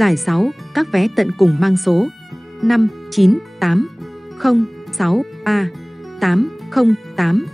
Giải 6, các vé tận cùng mang số 5, 9, 8, 0, 6, A, 8, 0, 8.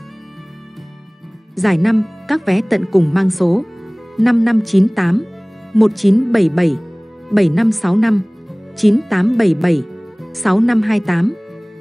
Giải 5, các vé tận cùng mang số 5598, 1977, 7565, 9877, 6528,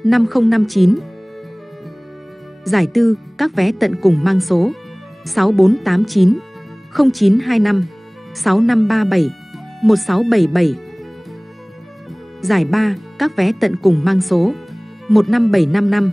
5059. Giải tư, các vé tận cùng mang số 6489, 0925, 6537, 1677. Giải 3, các vé tận cùng mang số 15755,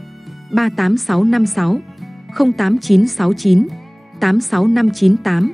38656, 08969, 86598,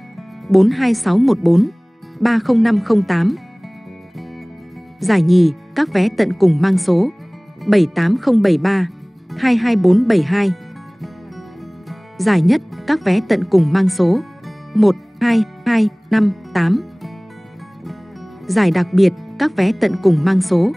42614, 30508. Giải nhì, các vé tận cùng mang số 78073, 22472. Giải nhất, các vé tận cùng mang số 12258. Giải đặc biệt, các vé tận cùng mang số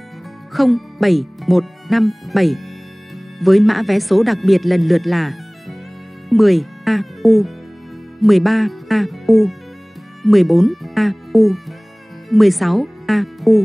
07157. Với mã vé số đặc biệt lần lượt là 10 AU, 13 AU, 14 AU, 16 AU,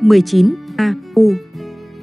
19 AU,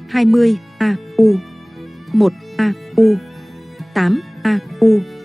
20 AU, 1 AU, 8 AU.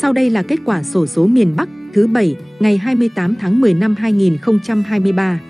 Sau đây là kết quả sổ số miền Bắc thứ 7 ngày 28 tháng 10 năm 2023.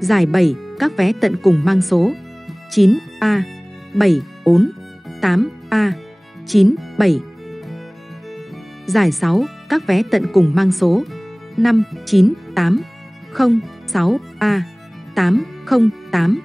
Giải 7, các vé tận cùng mang số. 9A, 74, 8A, 97. Giải 6, các vé tận cùng mang số. 5, 9, 8, 0, 6A, 8, 0, 8.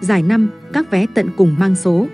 Giải 5, các vé tận cùng mang số.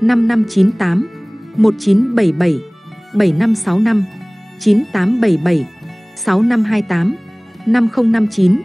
5598, 1977, 7565, 9877, 6528, 5059.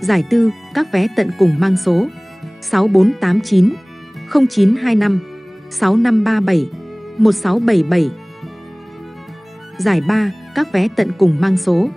Giải tư, các vé tận cùng mang số 6489, 0925, 6537, 1677. Giải 3, các vé tận cùng mang số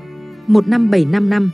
15755,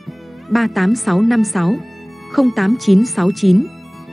38656, 08969,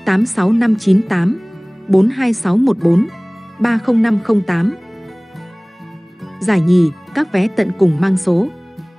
86598, 42614, 30508. Giải nhì, các vé tận cùng mang số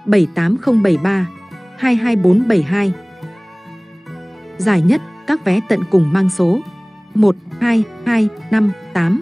78073, 22472. Giải nhất, các vé tận cùng mang số 12258.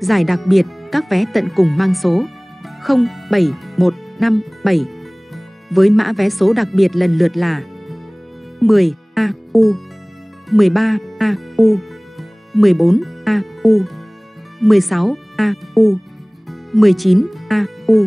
Giải đặc biệt, các vé tận cùng mang số 07157. Với mã vé số đặc biệt lần lượt là 10 AU, 13 AU, 14 A U. 16 A U. 19 A U.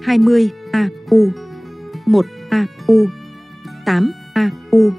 20 A U. 1 A U. 8 A U.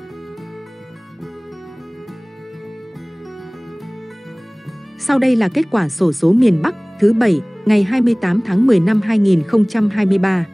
Sau đây là kết quả sổ số miền Bắc thứ 7 ngày 28 tháng 10 năm 2023.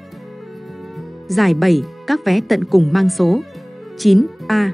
Giải 7, các vé tận cùng mang số. 9A,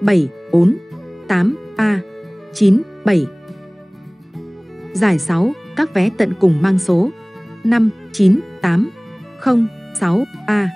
74, 8A, 97. Giải 6, các vé tận cùng mang số 5, 9, 8, 0, 6 3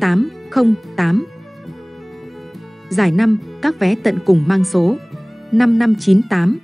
8, 0, 8. Giải 5, các vé tận cùng mang số 5598,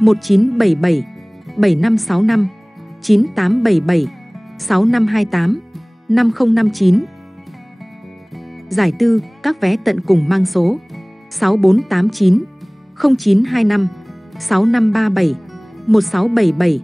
1977, 7565, 9877, 6528, 5059. Giải 4, các vé tận cùng mang số 6489, 0925, 6537, 1677.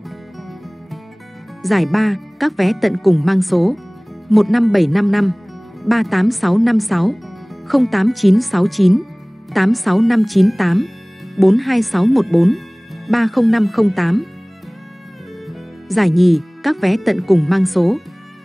Giải 3, các vé tận cùng mang số 15755, 38656, 08969, 86598, 42614, 30508. Giải nhì, các vé tận cùng mang số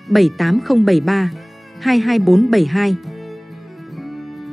78073, 22472.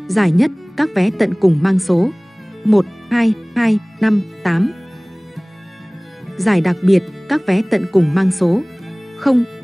Giải nhất, các vé tận cùng mang số 12258. Giải đặc biệt, các vé tận cùng mang số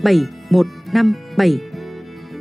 07157.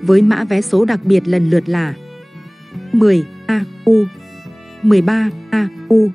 Với mã vé số đặc biệt lần lượt là 10 AU, 13 AU,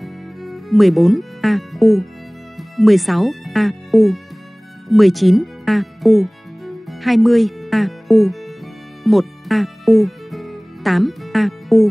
14 AU, 16 AU, 19 AU, 20 AU, 1 AU, 8 AU.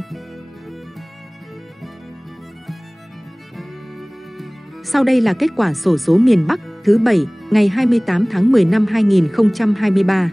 Sau đây là kết quả sổ số miền Bắc thứ 7, ngày 28 tháng 10 năm 2023.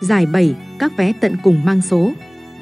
Giải 7, các vé tận cùng mang số.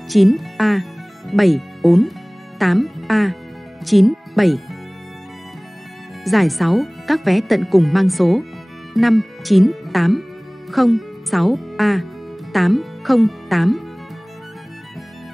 9A 74 8A 97. Giải 6, các vé tận cùng mang số. 5 9 8 0 6 A. 808.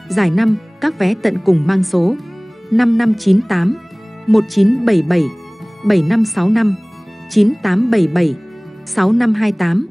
Giải 5, các vé tận cùng mang số. 5598 1977 7565 9877 6528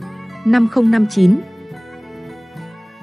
5059.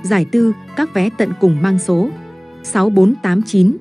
Giải tư, các vé tận cùng mang số 6489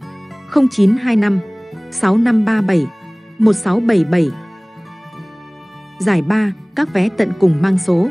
0925 6537 1677. Giải 3, các vé tận cùng mang số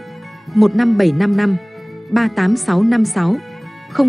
15755 38656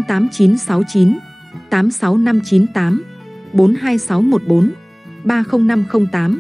08969 86598 42614 30508.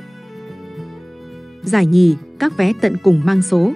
Giải nhì, các vé tận cùng mang số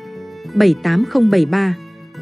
78073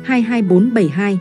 22472.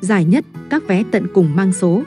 Giải nhất, các vé tận cùng mang số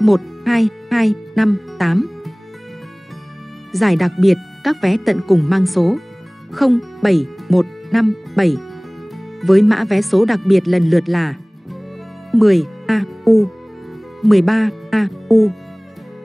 12258. Giải đặc biệt, các vé tận cùng mang số 07157. Với mã vé số đặc biệt lần lượt là 10 AU, 13 AU,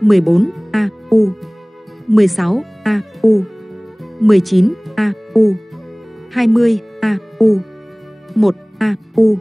14 AU, 16 AU, 19 AU, 20 AU, 1 AU,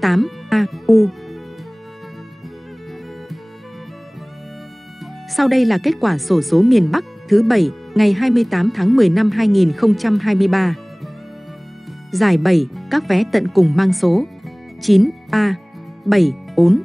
8 AU. Sau đây là kết quả sổ số miền Bắc thứ 7 ngày 28 tháng 10 năm 2023. Giải 7, các vé tận cùng mang số 9A 74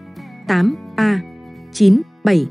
8A 97.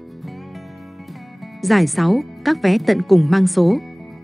Giải 6, các vé tận cùng mang số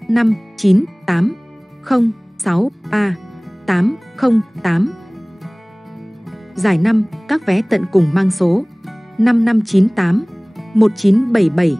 5 9 8 0 6 A 808. Giải 5, các vé tận cùng mang số 5598 1977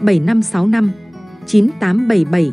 7565 9877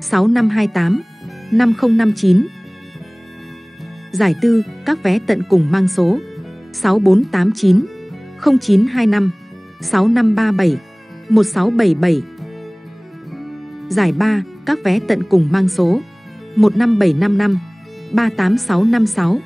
6528 5059. Giải tư, các vé tận cùng mang số 6489 0925 6537 1677. Giải 3, các vé tận cùng mang số 15755 38656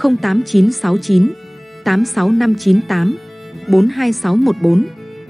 08969 86598 42614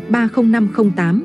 30508.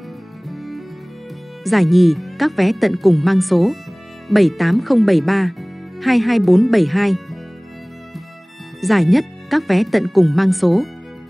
Giải nhì, các vé tận cùng mang số 78073 22472. Giải nhất, các vé tận cùng mang số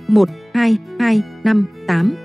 12258.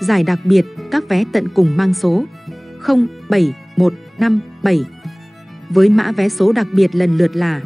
Giải đặc biệt, các vé tận cùng mang số 07157. Với mã vé số đặc biệt lần lượt là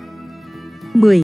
10